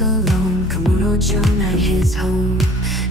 alone. Kamurocho his home.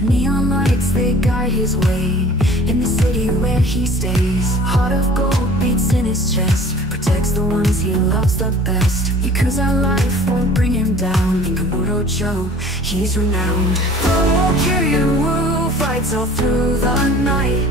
Neon lights, they guide his way. In the city where he stays. Heart of gold beats in his chest. Protects the ones he loves the best. Yakuza life won't bring him down. In Kamurocho, he's renowned. Oh, Kiryu fights all through the night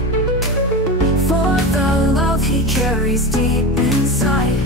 For the love he carries deep inside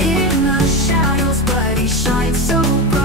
in the shadows, but he shines so bright.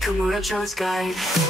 Kamurocho's guide.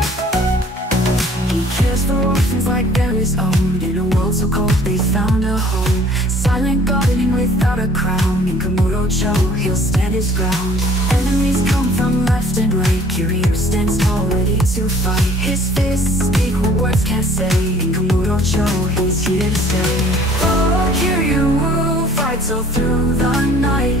Without a crown. In Kamurocho he'll stand his ground. Enemies come from left and right. Kiryu stands tall ready to fight. His fists speak what words can't say. In Kamurocho he's here to stay. Oh Kiryu fights all through the night.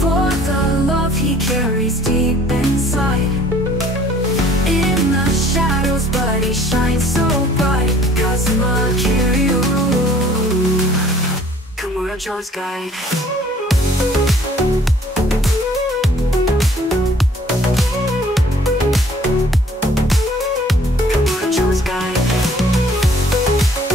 For the love he carries deep inside Kamurocho's guide.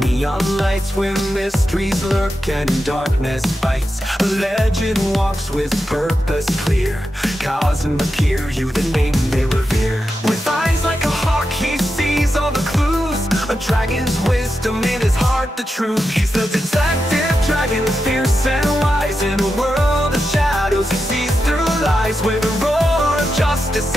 Neon lights Where mysteries lurk and darkness bites. A legend walks with purpose clear. Kazuma you the name they revere. With eyes like a hawk, he sees all the clues. A dragon's wisdom in his heart, the truth. He's the detective dragon, fierce and wise. In a world of shadows, he sees through lies. With a roar of justice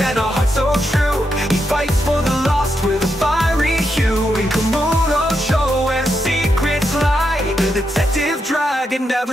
and a heart so true He fights for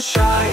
shy.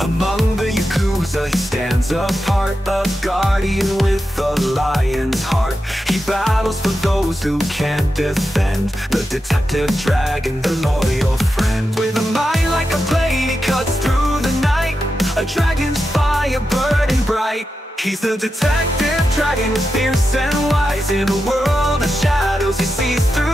Among the Yakuza he stands apart A guardian with a lion's heart. He battles for those who can't defend. The detective dragon, the loyal friend. With a mind like a blade he cuts through the night. A dragon's fire burning bright He's the detective dragon, fierce and wise In a world of shadows. He sees through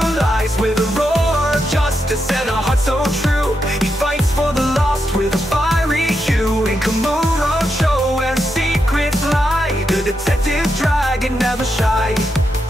lies With a roar of justice and a heart so true. He fights for the lost with a fiery hue. In Kamurocho where secrets lie. The detective dragon never shy.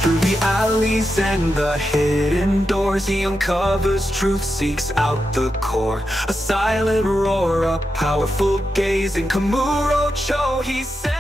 Through the alleys and the hidden doors He uncovers truth, seeks out the core. A silent roar, a powerful gaze In Kamurocho he sets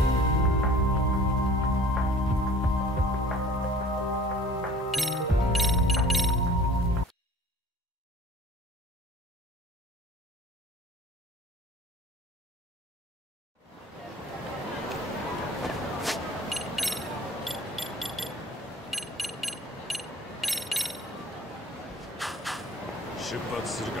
出発するか。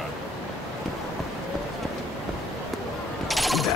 だ。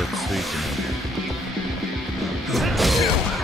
はついてない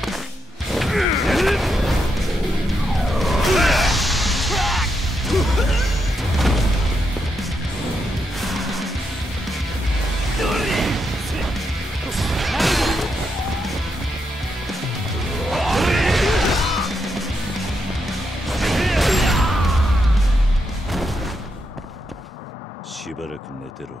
しばらく寝てろ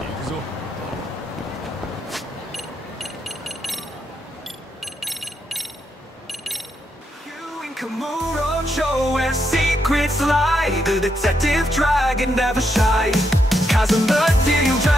行くぞ You and Kamuro show where secrets lie The detective dragon never shy Kazuma deal dragon fierce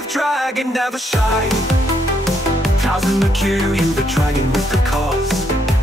Detective dragon never shy Thousand Mercury, the dragon with the cause.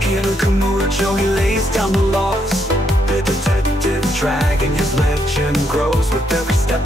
Hiro Kamurocho, he lays down the laws The detective dragon, his legend grows with every step